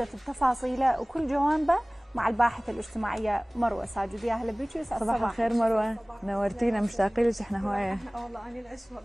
بتفاصيله وكل جوانبه مع الباحثة الاجتماعية مروة ساجد. يا أهلا بك. يسعد صباح الخير مروة. نورتينا مشتاقين لك إحنا هواية. والله أني الاشواق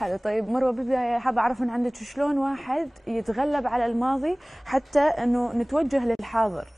حلو. طيب مروة بالبداية حابة أعرف من عندك شلون واحد يتغلب على الماضي حتى أنه نتوجه للحاضر؟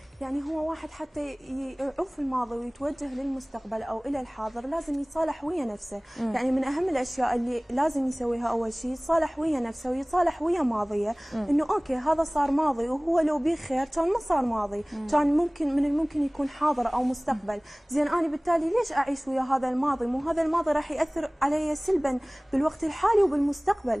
يعني هو واحد حتى يعوف الماضي ويتوجه للمستقبل أو إلى الحاضر لازم يتصالح ويا نفسه. مم. يعني من أهم الأشياء اللي لازم يسويها أول شيء يتصالح ويا نفسه ويتصالح ويا ماضيه. إنه أوكي هذا صار ماضي وهو لو بيه خير كان ما صار ماضي. مم. كان ممكن من الممكن يكون حاضر أو مستقبل. زين أنا بالتالي ليش أعيش ويا هذا الماضي؟ مو هذا الماضي راح يأثر علي سلبا بالوقت الحالي وبالمستقبل.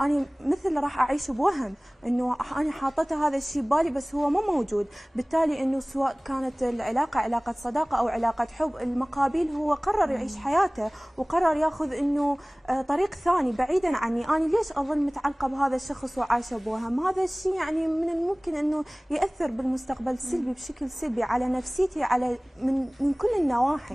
أنا مثل راح أعيش بوهم. إنه أنا حاطته هذا الشيء ببالي بس هو مو موجود. بالتالي إنه إنه سواء كانت العلاقة علاقة صداقة أو علاقة حب المقابل هو قرر يعيش حياته وقرر يأخذ إنه آه، طريق ثاني بعيدا عني. أنا ليش اظل متعلقة بهذا الشخص وعايشة بوهم هذا الشيء يعني من الممكن إنه يأثر بالمستقبل سلبي بشكل سلبي على نفسيتي على من من كل النواحي.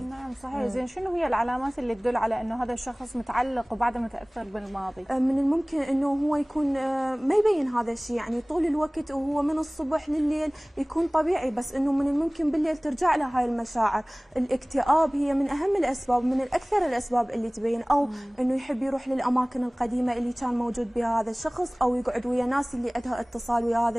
نعم صحيح. زين شنو هي العلامات اللي تدل على إنه هذا الشخص متعلق وبعده متأثر بالماضي؟ آه، من الممكن إنه هو يكون آه، ما يبين هذا الشيء. يعني طول الوقت وهو من الصبح لليل يكون طبيعي بس إنه من الممكن بالليل ترجع له هاي المشاعر. الاكتئاب هي من أهم الأسباب من الأكثر الأسباب اللي تبين أو إنه يحب يروح للأماكن القديمة اللي كان موجود بها هذا الشخص أو يقعد ويا ناس اللي عندها اتصال ويا هذا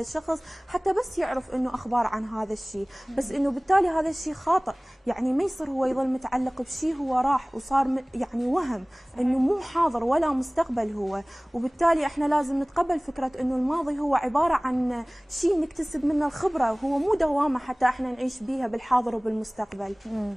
الشخص حتى بس يعرف إنه أخبار عن هذا الشيء. بس إنه بالتالي هذا الشيء خاطئ. يعني ما يصير هو يظل متعلق بشيء هو راح وصار يعني وهم إنه مو حاضر ولا مستقبل هو. وبالتالي إحنا لازم نتقبل فكرة إنه الماضي هو عبارة عن شيء نكتسب منه الخبرة وهو مو دوامة حتى إحنا نعيش بيها بالحاضر وبالمستقبل مم.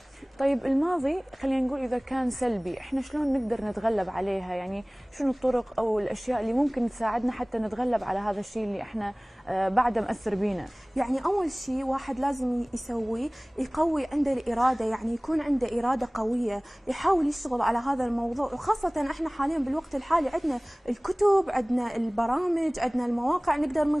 طيب الماضي خلينا نقول إذا كان سلبي إحنا شلون نقدر نتغلب عليها يعني شنو الطرق أو الأشياء اللي ممكن تساعدنا حتى نتغلب على هذا الشيء اللي إحنا آه، بعده مأثر بينا. يعني أول شيء واحد لازم يسويه يقوي عنده الإرادة يعني يكون عنده إرادة قوية يحاول يشتغل على هذا الموضوع. وخاصة إحنا حاليا بالوقت الحالي عندنا الكتب عندنا البرامج عندنا المواقع نقدر من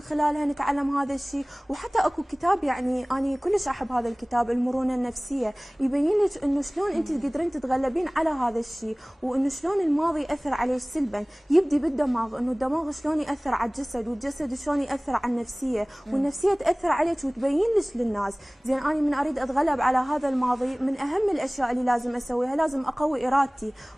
خلالها نتعلم هذا الشيء. وحتى أكو كتاب يعني أنا كلش أحب هذا الكتاب المرونة النفسية. يبين لك إنه شلون أنت تقدرين تتغلبين على هذا الشيء وإنه شلون الماضي يأثر عليك سلبا يبدي بالدماغ إنه الدماغ شلون يأثر على الجسد والجسد شلون يأثر على النفسية والنفسية تأثر عليك وتبين لك للناس. زين أنا من أريد أتغلب على هذا الماضي من أهم الأشياء اللي لازم أسويها لازم أقوي إرادتي.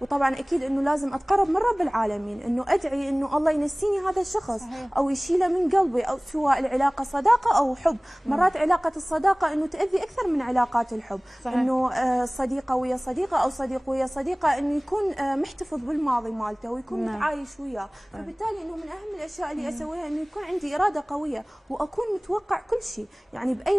وطبعا أكيد إنه لازم أتقرب من رب العالمين إنه أدعي إنه الله ينسيني هذا الشخص صحيح. أو يشيله من قلبي أو سواء العلاقة صداقة أو حب. مرات علاقة الصداقة إنه تأذي أكثر من علاقات الحب. صحيح. إنه آه، صديقة ويا صديقة أو صديق ويا صديقة إنه يكون آه، محتفظ بالماضي مالته ويكون نعم. متعايش وياه. فبالتالي إنه من أهم الأشياء اللي أسويها إنه يكون عندي إرادة قوية وأكون متوقع كل شيء يعني بأي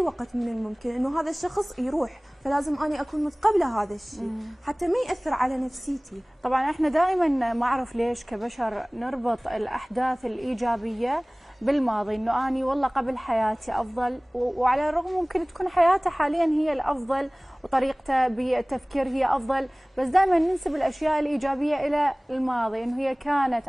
وقت من الممكن إنه هذا الشخص يروح فلازم أني أكون متقبله هذا الشيء حتى ما يأثر على نفسيتي. طبعا إحنا دائما ما أعرف ليش كبشر نربط الأحداث الإيجابية بالماضي إنه آني والله قبل حياتي أفضل وعلى الرغم ممكن تكون حياته حاليا هي الأفضل وطريقته بالتفكير هي أفضل بس دائما ننسب الأشياء الإيجابية إلى الماضي إنه هي كانت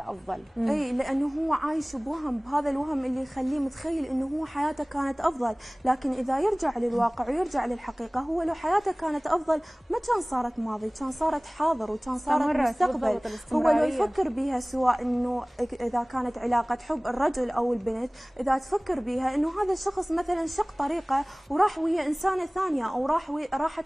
أفضل. إي لأنه هو عايش بوهم بهذا الوهم اللي يخليه متخيل إنه هو حياته كانت أفضل. لكن إذا يرجع للواقع ويرجع للحقيقة هو لو حياته كانت أفضل ما كان صارت ماضي كان صارت حاضر وكان صارت مستقبل. هو لو يفكر بها سواء إنه إذا كانت علاقة حب الرجل أو البنت إذا تفكر بها إنه هذا الشخص مثلا شق طريقه وراح ويا إنسانة ثانية أو راح وي راحت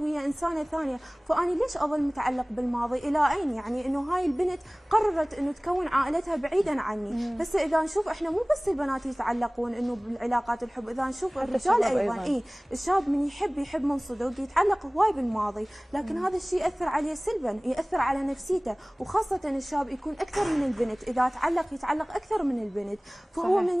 ويا إنسانة ثانية. فأني ليش أظل متعلق بالماضي إلى أين؟ يعني إنه هاي البنت قررت إنه تكون عائلتها بعيدا عني. هسه إذا نشوف إحنا مو بس البنات يتعلقون إنه بالعلاقات الحب إذا نشوف الرجال أيضا, أيضاً. اي الشاب من يحب يحب من صدق يتعلق هواي بالماضي. لكن مم. هذا الشيء يأثر عليه سلبا يأثر على نفسيته. وخاصة الشاب يكون أكثر من البنت. إذا تعلق يتعلق أكثر من البنت. فهو صحيح. من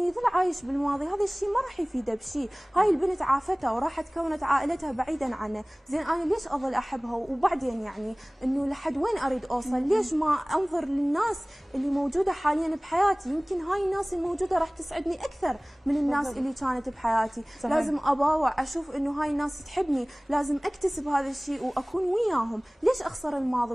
يظل عايش بالماضي. هذا الشيء ما راح يفيده بشيء. هاي البنت عافته وراحت كونت عائلتها بعيدا عنه. زين أنا ليش أظل أحبها؟ وبعدين يعني إنه لحد وين أريد أوصل؟ ليش ما أنظر للناس اللي موجودة حاليا بحياتي؟ يمكن هاي الناس الموجودة راح تسعدني أكثر من الناس اللي كانت بحياتي. صحيح. لازم أباوع أشوف إنه هاي الناس تحبني. لازم أكتسب هذا الشيء وأكون وياهم. ليش أخسر الماضي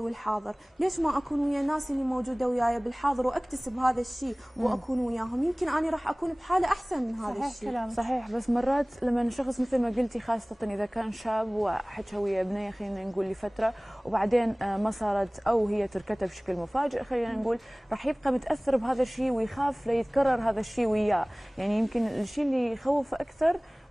والحاضر؟ ليش ما أكون ويا الناس اللي موجودة وياي بالحاضر وأكتسب هذا الشيء وأكون وياهم؟ يمكن أنا راح أكون بحالة أحسن من هذا صحيح الشيء. كلام صحيح بس مرات لما شخص مثل ما قلتي خاصة إذا كان شاب وحكى ويا بنية خلينا نقول لفترة. وبعدين آه، ما صارت أو هي تركتها بشكل مفاجئ خلينا نقول راح يبقى متأثر بهذا الشيء ويخاف لا يتكرر هذا الشيء وياه. يعني يمكن الشيء اللي يخوفه أكثر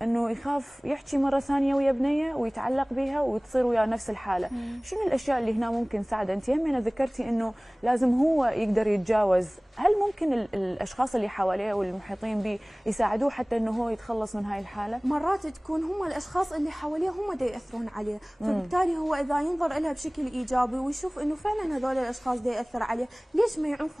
إنه يخاف يحكي مرة ثانية ويا بنية ويتعلق بها وتصير وياه نفس الحالة. شنو الأشياء اللي هنا ممكن تساعده أنت يمنا ذكرتي إنه لازم هو يقدر يتجاوز. هل ممكن ال- الأشخاص اللي حواليه والمحيطين به يساعدوه حتى إنه هو يتخلص من هاي الحالة؟ مرات تكون هم الأشخاص اللي حواليه هم دا يأثرون عليه. فبالتالي هو إذا ينظر لها بشكل إيجابي ويشوف إنه فعلا هذول الأشخاص دا يأثر عليه ليش ما يعوف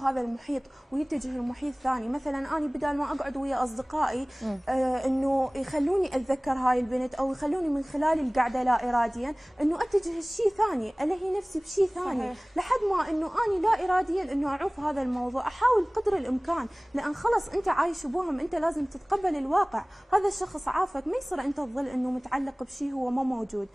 هذا المحيط ويتجه لمحيط ثاني؟ مثلا أنا بدل ما أقعد ويا أصدقائي آه إنه يخلوني أتذكر هاي البنت أو يخلوني من خلال القعدة لا اراديا إنه أتجه لشيء ثاني ألهي نفسي بشيء ثاني. صحيح. لحد ما إنه أني لا اراديا إنه أعوف هذا الموضوع أحاول قدر الإمكان لأن خلص أنت عايش بوهم أنت لازم تتقبل الواقع. هذا الشخص عافك ما يصير أنت تظل إنه متعلق بشيء هو ما موجود.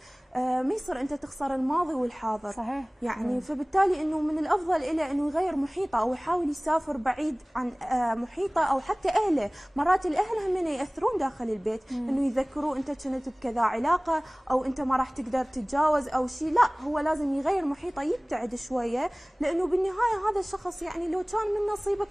آه ما يصير أنت تخسر الماضي والحاضر. صحيح. يعني فبالتالي إنه من الأفضل له إنه يغير محيطه أو يحاول يسافر بعيد عن آه، محيطه أو حتى أهله، مرات الأهل هم يأثرون داخل البيت. إنه يذكروه أنت كنت بكذا علاقة أو أنت ما راح تقدر تتجاوز أو شيء، لا هو لازم يغير محيطه يبتعد شوية لأنه بالنهاية هذا الشخص يعني لو كان من نصيبك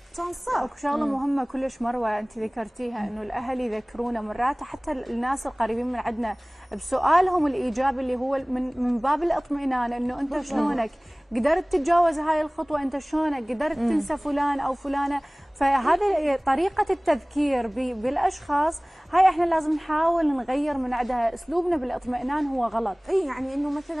كان صار. أكو شغلة مهمة كلش مروة أنت ذكرتيها إنه الأهل يذكرونا مرات حتى الناس القريبين من عندنا بسؤالهم الإيجابي اللي هو من من باب الاطمئنان إنه أنت شلونك؟ قدرت تتجاوز هاي الخطوة؟ أنت شلونك؟ قدرت تنسى فلان أو فلانة؟ فهذا طريقة التذكير ب- بالأشخاص. هاي إحنا لازم نحاول نغير من عندها أسلوبنا بالاطمئنان هو غلط. إي يعني إنه مثلا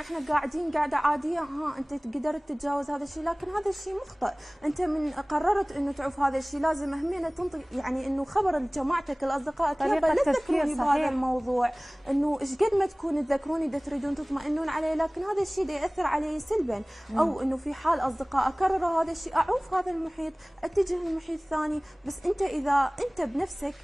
إحنا قاعدين قاعدة عادية ها أنت قدرت تتجاوز هذا الشيء لكن هذا الشيء مخطئ. أنت من قررت إنه تعوف هذا الشيء لازم همينه تنطي يعني إنه خبر لجماعتك الأصدقاء طريقة يلا لا تفكير تذكروني صحيح. بهذا الموضوع. إنه إيش قد ما تكون تذكروني إذا تريدون تطمئنون عليه لكن هذا الشيء ده يأثر علي سلبا. أو إنه في حال أصدقاء أكرروا هذا الشيء أعوف هذا المحيط أتجه لمحيط ثاني بس انت إذا انت بنفسك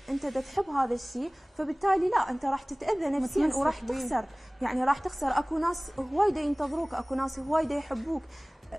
انت دا تحب هذا الشيء فبالتالي لا أنت راح تتأذى نفسيا وراح. تخسر. يعني راح تخسر. أكو ناس هوايد ينتظروك أكو ناس هوايد يحبوك.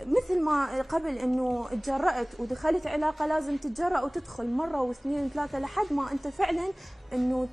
مثل ما قبل إنه تجرأت ودخلت علاقة لازم تتجرأ وتدخل مرة واثنين وثلاثة لحد ما أنت فعلا إنه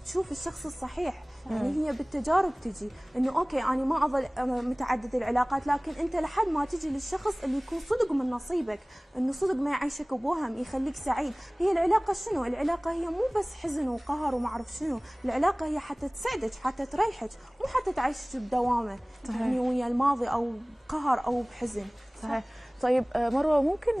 تشوف الشخص الصحيح. يعني هي بالتجارب تجي. إنه أوكي أنا ما أظل متعدد العلاقات لكن أنت لحد ما تجي للشخص اللي يكون صدق من نصيبك. إنه صدق ما يعيشك بوهم يخليك سعيد. هي العلاقة شنو؟ العلاقة هي مو بس حزن وقهر وما أعرف شنو. العلاقة هي حتى تسعدك حتى تريحك. مو حتى تعيشك بدوامة صحيح. يعني ويا الماضي أو قهر أو بحزن. صحيح. طيب آه، مروة ممكن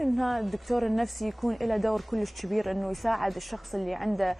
ان الدكتور النفسي يكون له دور كلش كبير إنه يساعد الشخص اللي عنده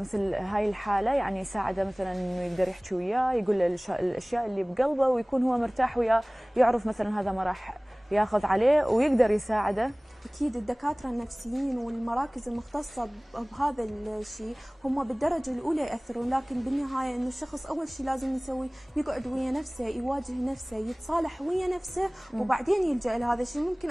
مثل هاي الحالة يعني يساعده مثلا إنه يقدر يحكي وياه يقول له الأشياء اللي بقلبه ويكون هو مرتاح وياه يعرف مثلا هذا ما راح ياخذ عليه ويقدر يساعده. أكيد الدكاترة النفسيين والمراكز المختصة بهذا الشيء هم بالدرجة الأولى يأثرون لكن بالنهاية إنه الشخص أول شيء لازم يسوي يقعد ويا نفسه يواجه نفسه يتصالح ويا نفسه وبعدين يلجأ لهذا الشيء. ممكن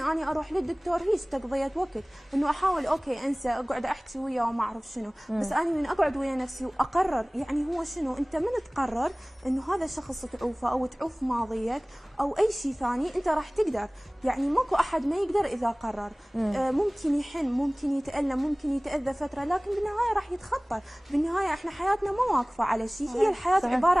اني أروح للدكتور هيك تقضية وقت إنه أحاول أوكي أنسى أقعد أحكي وياه وما أعرف شنو. بس أنا من أقعد ويا نفسي وأقرر يعني هو شنو أنت من تقرر إنه هذا الشخص تعوفه أو تعوف ماضيك أو أي شيء ثاني أنت راح تقدر. يعني ماكو أحد ما يقدر إذا قرر. آه ممكن يحن ممكن يتألم ممكن يتأذى فترة لكن بالنهاية راح يتخطى. بالنهاية إحنا حياتنا ما واقفة على شيء. هي الحياة صحيح. عبارة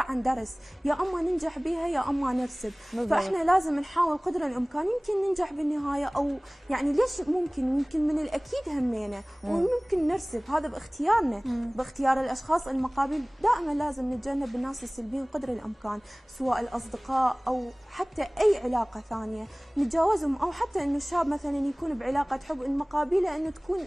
عن درس. يا أما ننجح بها يا أما نفسد. فإحنا لازم نحاول قدر الإمكان. يمكن ننجح بالنهاية أو يعني ليش ممكن؟ ممكن من الأكيد همينا وممكن نرسب. هذا باختيارنا. باختيار الأشخاص المقابل دائما لازم نتجنب الناس السلبيين قدر الإمكان سواء الأصدقاء أو حتى أي علاقة ثانية نتجاوزهم أو حتى إنه الشاب مثلا يكون بعلاقة حب المقابله إنه تكون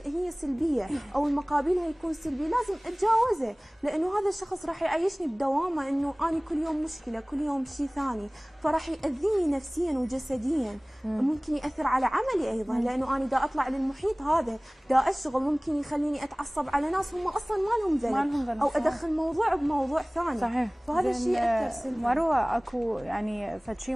هي سلبية أو المقابلها يكون سلبي لازم أتجاوزه لأنه هذا الشخص راح يعيشني بدوامة إنه أنا كل يوم مشكلة كل يوم شيء ثاني فراح يأذيني نفسيا وجسديا. ممكن يأثر على عملي أيضا لأنه أنا دا أطلع للمحيط هذا دا اشتغل ممكن يخليني أتعصب على ناس هم أصلا ما لهم ذنب أو. أدخل موضوع بموضوع ثاني. صحيح. فهذا الشيء يأثر سلبا. مروة أكو يعني فد شيء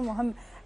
مهم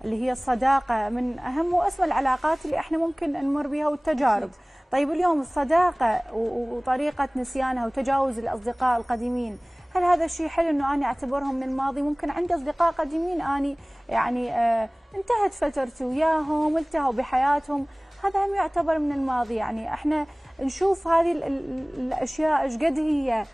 اللي هي الصداقة من أهم واسمى العلاقات اللي إحنا ممكن نمر بها والتجارب. طيب اليوم الصداقة وطريقة نسيانها وتجاوز الأصدقاء القديمين هل هذا الشيء حلو إنه أنا أعتبرهم من الماضي ممكن عندي أصدقاء قديمين أني يعني آه انتهت فترتي وياهم انتهوا بحياتهم هذا هم يعتبر من الماضي. يعني إحنا نشوف هذه ال- ال- الأشياء إيش قد هي.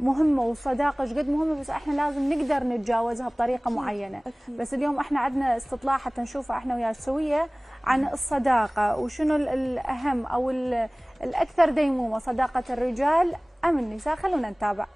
مهمة والصداقه إيش قد مهمة؟ بس إحنا لازم نقدر نتجاوزها بطريقة معينة. أكيد. بس اليوم إحنا عندنا استطلاع حتى نشوفه إحنا وياك سوية عن الصداقة وشنو ال- الأهم أو ال- الأكثر ديمومة صداقة الرجال أم النساء؟ خلونا نتابع.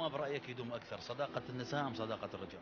ايهما برأيك يدوم أكثر صداقة النساء أم صداقة الرجال؟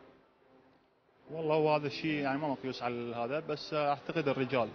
والله هو هذا الشيء يعني ما مقيوس على هذا بس أعتقد الرجال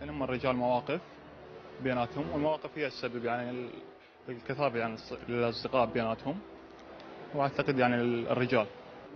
يعني هم الرجال مواقف بيناتهم والمواقف هي السبب يعني ال- الكثافة يعني الص- الأصدقاء بيناتهم وأعتقد يعني ال- الرجال.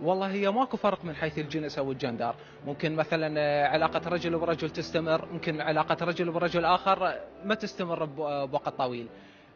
والله هي ماكو فرق من حيث الجنس أو الجندر. ممكن مثلا علاقة رجل برجل تستمر ممكن علاقة رجل برجل آخر ما تستمر بوقت طويل.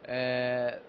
آه،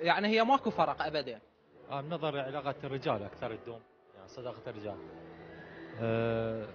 يعني هي ماكو فرق ابدا. آه، من نظر علاقة الرجال أكثر تدوم يعني صداقة الرجال. أه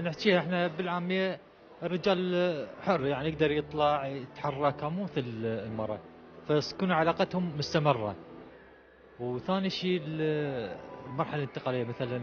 نحكيها إحنا بالعامية الرجال حر يعني يقدر يطلع يتحرك مو مثل المرأة. فتكون علاقتهم مستمرة. وثاني شيء ال- المرحلة الانتقالية مثلا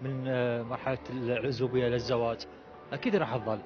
من آه، مرحلة العزوبية للزواج أكيد راح تظل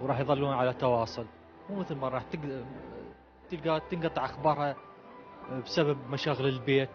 وراح يظلون على تواصل. مو مثل تق- تلقى تنقطع أخبارها بسبب مشاغل البيت.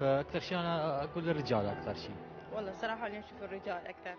فأكثر شيء أنا أقول الرجال أكثر شيء والله صراحة أنا أشوف الرجال أكثر.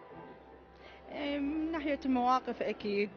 إيه، من ناحية المواقف أكيد.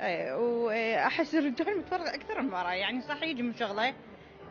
إيه، وأحس الرجال متفرغ أكثر من المرأة يعني صح يجي من شغله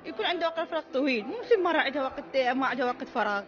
يكون عنده وقت فراغ طويل. مو مثل المرأة عندها وقت ما عندها وقت فراغ.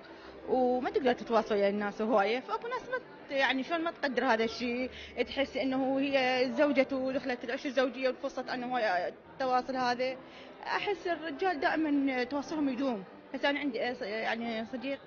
وما تقدر تتواصل ويا الناس هواية فأكو ناس ما يعني شلون ما تقدر هذا الشيء تحس إنه هي زوجته ودخلت العشره الزوجية وفرصه انه التواصل هذا. أحس الرجال دائما تواصلهم يدوم. هسه أنا عندي يعني صديق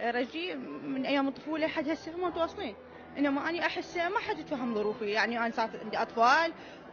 رجي من أيام الطفولة لحد هسه هم متواصلين. انما أنا أحس ما حد يتفهم ظروفي. يعني أنا صارت عندي أطفال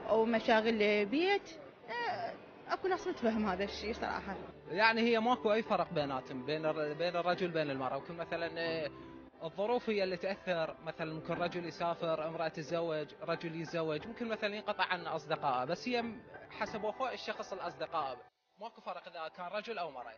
أو مشاغل بيت اكو ناس ما تفهم هذا الشيء صراحة. يعني هي ماكو أي فرق بيناتهم بين بين الرجل وبين المرأة. ممكن مثلا آه، الظروف هي اللي تأثر. مثلا ممكن رجل يسافر امرأة تتزوج رجل يتزوج. ممكن مثلا ينقطع عن أصدقائه بس هي حسب وفاء الشخص الأصدقاء. ماكو فرق إذا كان رجل أو مرأة.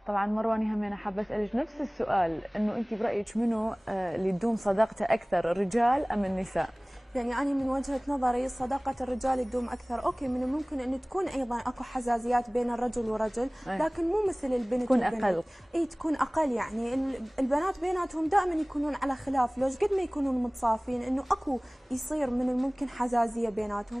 طبعا مروة اني هم أنا حابه أسألك نفس السؤال إنه أنت برأيك منو آه، اللي تدوم صداقته أكثر الرجال أم النساء؟ يعني أنا من وجهة نظري صداقة الرجال تدوم أكثر okay من الممكن أن تكون أيضا أكو حزازيات بين الرجل ورجل أي. لكن مو مثل البنت تكون. أقل. إي تكون أقل يعني ال- البنات بيناتهم دائما يكونون على خلاف لو قد ما يكونون متصافين إنه أكو يصير من الممكن حزازية بيناتهم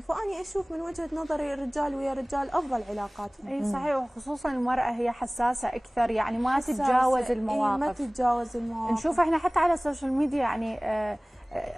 فأني أشوف من وجهة نظري الرجال ويا الرجال أفضل علاقاتهم إي صحيح وخصوصا المرأة هي حساسة أكثر يعني ما حساسة. تتجاوز إي، ما المواقف تتجاوز المواقف نشوف إحنا حتى على ال social media يعني آه،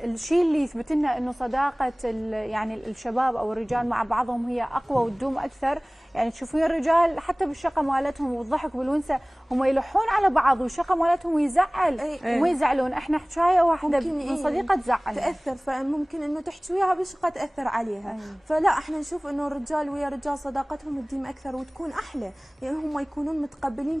الشيء اللي يثبت لنا إنه صداقة يعني الشباب أو الرجال مع بعضهم هي أقوى وتدوم أكثر. يعني تشوفين الرجال حتى بالشقة مالتهم والضحك والونسه هم يلحون على بعض والشقه مالتهم يزعل إي. وما يزعلون إحنا حكايه واحدة ممكن من إيه صديقة تزعل. تأثر فممكن إنه تحكي وياها بشقة تأثر عليها. أي. فلا إحنا نشوف إنه الرجال ويا الرجال صداقتهم تديم أكثر وتكون أحلى. يعني هم يكونون متقبلين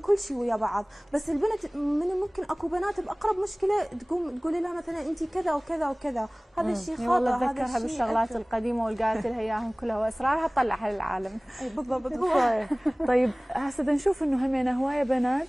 كل شيء ويا بعض. بس البنت من الممكن أكو بنات بأقرب مشكلة تقوم تقول لها مثلا انت كذا وكذا وكذا. هذا الشيء خاطئ والله أتذكرها بالشغلات أكثر. القديمة والقالت لها إياهم كلها واسرارها تطلعها للعالم بالضبط بالضبط. طيب. هسه نشوف إنه هم هواية بنات.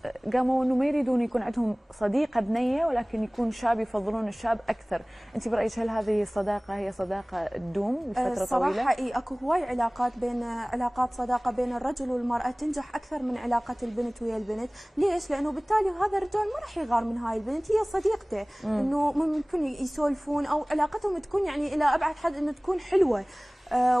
قاموا انه ما يريدون يكون عندهم صديقه بنيه ولكن يكون شاب يفضلون الشاب أكثر، أنت برأيك هل هذه الصداقه هي صداقة تدوم لفترة الصراحة طويلة؟ إي أكو هواي علاقات بين علاقات صداقة بين الرجل والمرأة تنجح أكثر من علاقة البنت ويا البنت، ليش؟ لأنه بالتالي هذا الرجال ما راح يغار من هاي البنت هي صديقته، إنه ممكن يسولفون أو علاقتهم تكون يعني إلى أبعد حد إنه تكون حلوة. آه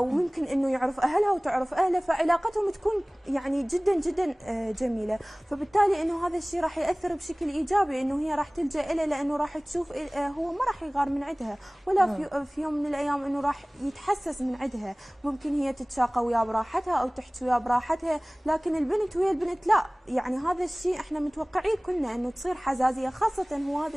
وممكن إنه يعرف أهلها وتعرف أهله فعلاقتهم تكون يعني جدا جدا آه جميلة. فبالتالي إنه هذا الشيء راح يأثر بشكل إيجابي إنه هي راح تلجأ له لأنه راح تشوف آه هو ما راح يغار من عندها ولا في, في يوم من الأيام إنه راح يتحسس من عندها. ممكن هي تتشاقى وياه براحتها أو تحكي وياه براحتها لكن البنت ويا البنت لا. يعني هذا الشيء إحنا متوقعين كلنا إنه تصير حزازية خاصة هو هذا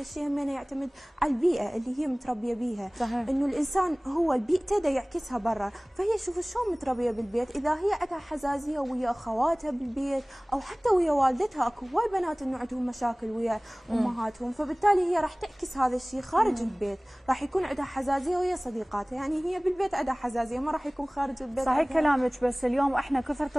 الشيء هم يعتمد على البيئة اللي هي متربية بيها. صحيح. إنه الإنسان هو بيئته دا يعكسها برا. فهي شوف شلون متربية بالبيت؟ إذا هي عندها حزازية ويا أخواتها بالبيت أو حتى ويا والدتها أكو هواي بنات إنه عندهم مشاكل ويا أمهاتهم. فبالتالي هي راح تعكس هذا الشيء خارج البيت. راح يكون عندها حزازية ويا صديقاتها. يعني هي بالبيت عندها حزازية ما راح يكون خارج البيت صحيح كلامك بس اليوم إحنا كثرة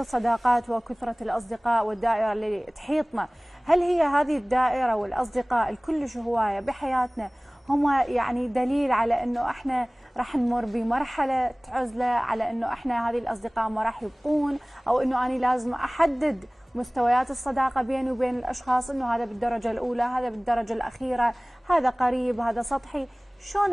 الصداقات وكثرة الأصدقاء والدائرة اللي تحيطنا. هل هي هذه الدائرة والأصدقاء الكلش هواية بحياتنا؟ هم يعني دليل على إنه إحنا راح نمر بمرحلة عزلة على إنه إحنا هذه الأصدقاء ما راح يبقون أو إنه أنا لازم أحدد مستويات الصداقة بيني وبين الأشخاص إنه هذا بالدرجة الأولى هذا بالدرجة الأخيرة هذا قريب هذا سطحي. شلون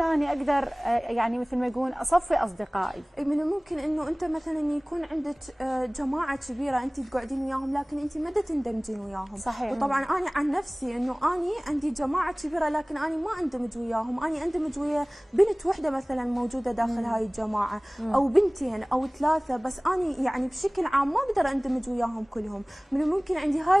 أني أقدر آه، يعني مثل ما يقولون أصفي أصدقائي؟ إي من الممكن إنه أنت مثلا يكون عندك آه، جماعة كبيرة أنت تقعدين وياهم لكن أنت ما تندمجين وياهم. صحيح. وطبعا أنا عن نفسي إنه أني عندي جماعة كبيرة لكن أني ما أندمج وياهم. أني أندمج ويا بنت وحدة مثلا موجودة داخل هاي الجماعة أو بنتين أو ثلاثة بس أني يعني بشكل عام ما أقدر أندمج وياهم كلهم. من الممكن عندي هاي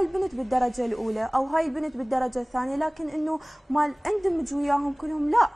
البنت بالدرجة الأولى أو هاي البنت بالدرجة الثانية لكن إنه ما أندمج وياهم كلهم لا.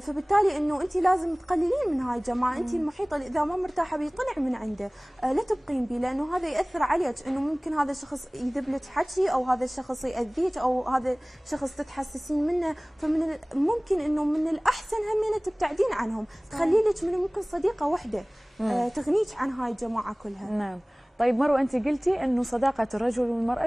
فبالتالي إنه انت لازم تقللين من هاي الجماعة. انت المحيط اللي إذا ما مرتاحة بيه طلع من عنده. آه، لا تبقين بيه لأنه هذا يأثر عليك. إنه ممكن هذا الشخص يذب لك حكي أو هذا الشخص يأذيك أو هذا الشخص تتحسسين منه. فمن ممكن إنه من الأحسن همين تبتعدين عنهم. تخلي لك من ممكن صديقة واحدة آه، تغنيك عن هاي الجماعة كلها. نعم. طيب مروة انت قلتي إنه صداقة الرجل والمرأة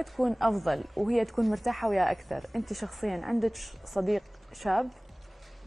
تكون أفضل وهي تكون مرتاحة وياه أكثر. انت شخصيا عندك صديق شاب؟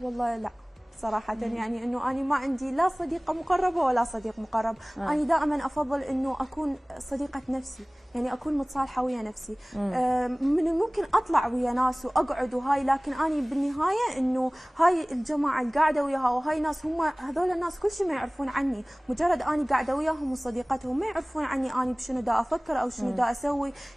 والله لا. صراحة يعني إنه أنا ما عندي لا صديقة مقربة ولا صديق مقرب، آه. أنا دائما أفضل إنه أكون صديقة نفسي، يعني أكون متصالحة ويا نفسي، آه، من الممكن أطلع ويا ناس وأقعد وهاي لكن اني بالنهاية إنه هاي الجماعة اللي قاعدة وياها وهاي ناس هم هذول الناس كل شيء ما يعرفون عني، مجرد أني قاعدة وياهم وصديقتهم ما يعرفون عني أني بشنو دا أفكر أو شنو دا أسوي،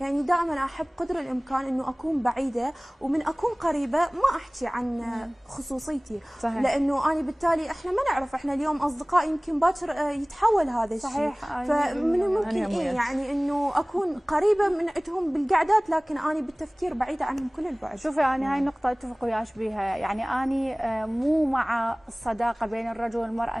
يعني دائما أحب قدر الإمكان إنه أكون بعيدة ومن أكون قريبة ما أحكي عن خصوصيتي، صحيح. لأنه أنا بالتالي إحنا ما نعرف إحنا اليوم أصدقاء يمكن باكر آه، يتحول هذا الشيء. صحيح. فمن الممكن أنا إيه. يعني إنه أكون قريبة من عندهم بالقعدات لكن أنا بالتفكير بعيدة عنهم كل البعد. شوفي أنا هاي النقطة أتفق وياك بيها، يعني اني آه، مو مع الصداقة بين الرجل والمرأة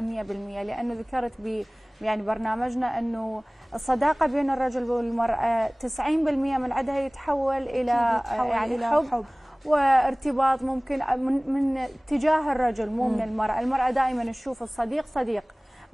100% لأنه ذكرت ب يعني برنامجنا إنه الصداقة بين الرجل والمرأة 90% من عندها يتحول إلى آه، يتحول يعني إلى حب حب. وارتباط ممكن من من تجاه الرجل مو من مم. المرأة، المرأة دائما تشوف الصديق صديق.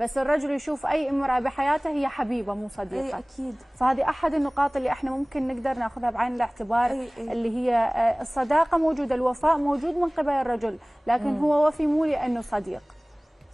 بس الرجل يشوف أي امرأة بحياته هي حبيبة مو إي صديقة. أكيد. فهذه أحد النقاط اللي إحنا ممكن نقدر نأخذها بعين الاعتبار إي إي. اللي هي آه، الصداقة موجودة الوفاء موجود من قبل الرجل لكن هو وفي مو لأنه صديق.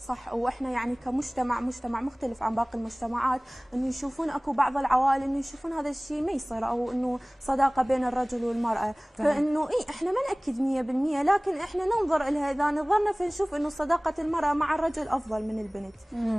صح. وإحنا يعني كمجتمع مجتمع مختلف عن باقي المجتمعات إنه يشوفون أكو بعض العوائل إنه يشوفون هذا الشيء ما يصير أو إنه صداقة بين الرجل والمرأة. فإنه إي إحنا ما نأكد 100% لكن إحنا ننظر لها اذا نظرنا فنشوف إنه صداقة المرأة مع الرجل أفضل من البنت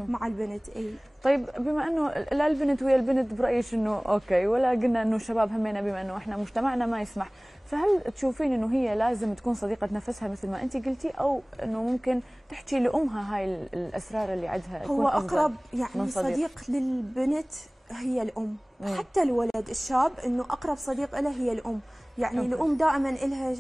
مع البنت إي. طيب بما إنه لا البنت ويا البنت برايك انه okay ولا قلنا إنه الشباب همينا بما إنه إحنا مجتمعنا ما يسمح فهل تشوفين إنه هي لازم تكون صديقة نفسها مثل ما انت قلتي أو إنه ممكن تحكي لأمها هاي ال- الأسرار اللي عندها هو أقرب يعني صديق. صديق للبنت هي الأم مم. حتى الولد الشاب إنه أقرب صديق له هي الأم يعني. الام دائما لها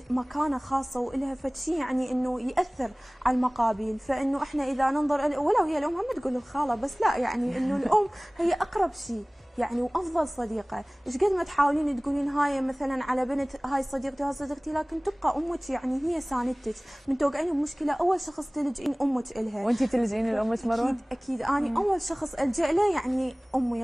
مكانة خاصة ولها فتشي يعني إنه يأثر على المقابل فإنه إحنا إذا ننظر ولو هي الأم هم تقول الخالة بس لا يعني إنه الأم هي أقرب شيء يعني وأفضل صديقة، إيش قد ما تحاولين تقولين هاي مثلا على بنت هاي صديقتي هاي صديقتي لكن تبقى أمك يعني هي ساندتك، من توقعين بمشكله أول شخص تلجئين أمك الها. وانت تلجئين لأمك مروه؟ أكيد أكيد اني أول شخص ألجأ له يعني أمي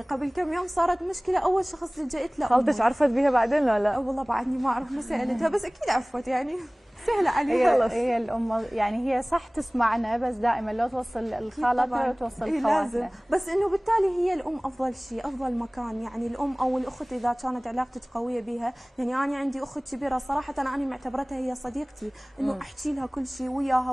قبل كم يوم صارت مشكلة أول شخص لجأت له خالتك. عرفت بها بعدين لا لا؟ والله بعدني ما أعرف ما سألتها بس أكيد عرفت يعني سهلة عليها هي الأم يعني هي صح تسمعنا بس دائما لو توصل الخالاتنا طبعاً. لو توصل إيه خواتنا. بس إنه بالتالي هي الأم أفضل شيء أفضل مكان. يعني الأم أو الأخت إذا كانت علاقتك قوية بها يعني أنا عندي أخت كبيرة صراحة أنا معتبرتها هي صديقتي. إنه أحكي لها كل شيء وياها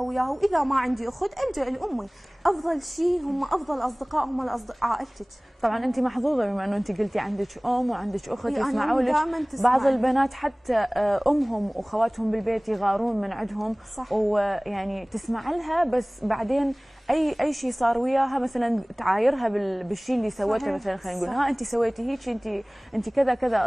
وياها وإذا ما عندي أخت الجا لأمي. أفضل شيء هم أفضل أصدقاء هم الأصدقاء عائلتك. طبعا انت محظوظة بما إنه انت قلتي عندك أم وعندك أخت يسمعوا لك. بعض البنات حتى آه، أمهم وأخواتهم بالبيت يغارون من عندهم. صح. ويعني تسمع لها بس بعدين أي أي شيء صار وياها مثلا تعايرها بال- بالشيء اللي سوته مثلا خلينا نقول. ها انت سويتي هيك انت انت كذا كذا.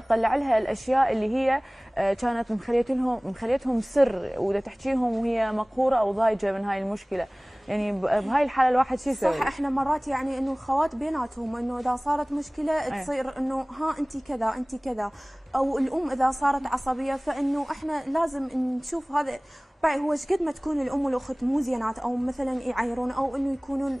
تطلع لها الأشياء اللي هي آه، كانت مخليتهم مخليتهم سر. وإذا تحكيهم وهي مقهورة أو ضايجة من هاي المشكلة. يعني بهاي الحالة الواحد شو يسوي؟ صح إحنا مرات يعني إنه الخوات بيناتهم إنه إذا صارت مشكلة أي. تصير إنه ها انت كذا انت كذا أو الأم إذا صارت عصبية فإنه إحنا لازم نشوف هذا بعد هو قد ما تكون الأم والأخت مو زينات أو مثلا يعايرون أو إنه يكونون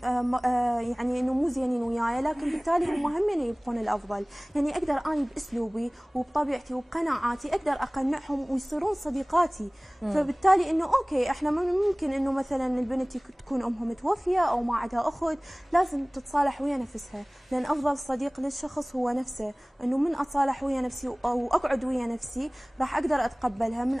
آه آه يعني إنه مو زينين وياي لكن بالتالي هم هم يبقون الأفضل. يعني أقدر اني بأسلوبي وبطبيعتي وبقناعاتي أقدر أقنعهم ويصيرون صديقاتي. فبالتالي إنه أوكي إحنا ممكن إنه مثلا البنت تكون امها متوفيه أو ما عندها أخت لازم تتصالح ويا نفسها. لأن أفضل صديق للشخص هو نفسه. إنه من أتصالح ويا نفسي أو أقعد ويا نفسي راح أقدر أتقبلها. من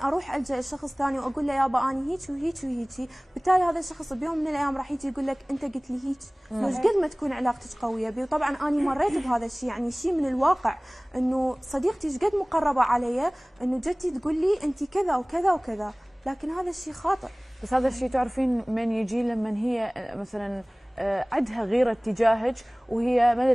أروح ألجأ لشخص ثاني وأقول له يابا اني هيك وهيك وهيك. بالتالي هذا الشخص بيوم من الأيام راح يجي يقول لك أنت قلت لي هيك. وش قد ما تكون علاقتك قوية. بي طبعا اني مريت بهذا الشيء. يعني شيء من الواقع. إنه صديقتي إيش قد مقربة علي؟ إنه جتي تقول لي أنت كذا وكذا وكذا. لكن هذا الشيء خاطئ. بس هذا الشيء تعرفين من يجي لما هي مثلا آه، عندها غيرة تجاهك وهي ما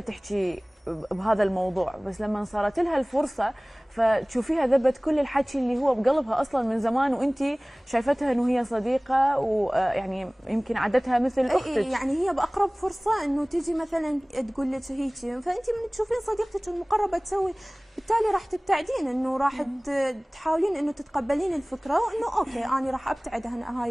تحكي بهذا الموضوع. بس لما صارت لها الفرصة فتشوفيها ذبت كل الحكي اللي هو بقلبها أصلا من زمان وانت شايفتها إنه هي صديقة ويعني يمكن عادتها مثل أختك. يعني هي بأقرب فرصة إنه تجي مثلا تقول لك هيك فانت من تشوفين صديقتك المقربة تسوي بالتالي راح تبتعدين إنه راح ت- تحاولين إنه تتقبلين الفكرة وإنه أوكي أنا راح أبتعد عن هاي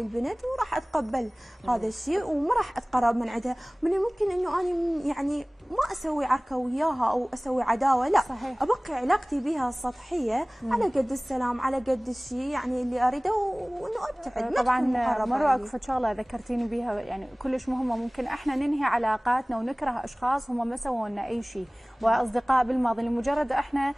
البنت وراح أتقبل هذا الشيء وما راح أتقرب من عندها من الممكن إنه أنا يعني ما أسوي عركة وياها أو أسوي عداوة لا. صحيح. أبقي علاقتي بها سطحية على قد السلام على قد الشيء يعني اللي أريده وإنه أبتعد. طبعا علي. اكفت شغله ذكرتيني بيها يعني كلش مهمه ممكن إحنا ننهي علاقاتنا ونكره أشخاص هم ما سووا لنا اي شيء وأصدقاء بالماضي لمجرد إحنا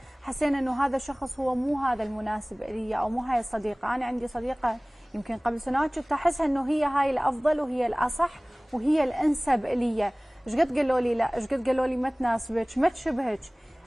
حسينا إنه هذا الشخص هو مو هذا المناسب لي أو مو هاي الصديقة. أنا عندي صديقة يمكن قبل سنوات كنت أحسها إنه هي هاي الأفضل وهي الأصح وهي الأنسب لي. إيش قد قالوا لي لا؟ إيش قد قالوا لي ما تناسبك ما تشبهك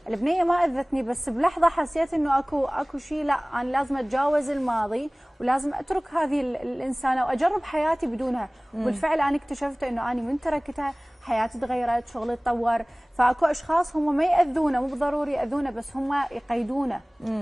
البنية ما أذتني بس بلحظة حسيت إنه اكو أكو شيء لا أنا لازم أتجاوز الماضي ولازم أترك هذه ال- الإنسانة وأجرب حياتي بدونها. وبالفعل أنا اكتشفت إنه أنا من تركتها حياتي تغيرت شغلي تطور. فأكو أشخاص هم ما يأذونا مو بالضروري يأذونا بس هم يقيدونا.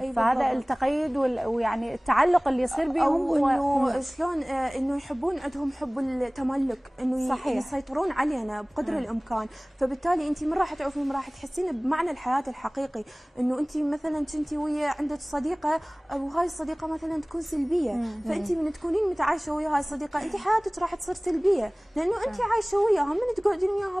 أي فهذا بالضبط. التقيد ويعني التعلق اللي يصير بهم إنه هو- شلون آه، إنه يحبون عندهم حب التملك إنه صحيح. يسيطرون علينا بقدر الإمكان. فبالتالي انت من راح تعرفين من راح تحسين بمعنى الحياة الحقيقي. إنه انت مثلا كنتي ويا عندك صديقة وهاي الصديقة مثلا تكون سلبية. فانت من تكونين متعايشة ويا هاي الصديقة انت حياتك راح تصير سلبية. لأنه انت عايشة وياها من تقعدين وياها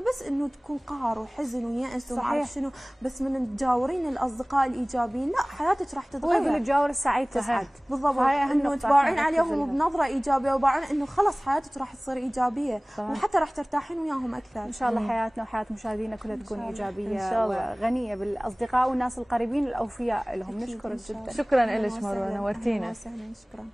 بس إنه تكون قهر وحزن ويأس. أعرف شنو. بس من تجاورين الأصدقاء الإيجابيين لا حياتك راح هو تتغير يقول الجاور السعيد تسعد. بالضبط. إنه تباعين عليهم. بنظرة إيجابية وباعين إنه خلص حياتك راح تصير إيجابية. طبعاً. وحتى راح ترتاحين وياهم أكثر. إن شاء الله حياتنا وحياة مشاهدينا كلها تكون. إيجابية إن شاء الله. وغنية بالأصدقاء والناس القريبين الأوفياء لهم. نشكرك جدا. شكرا لك مروه. نورتينا. شكرا.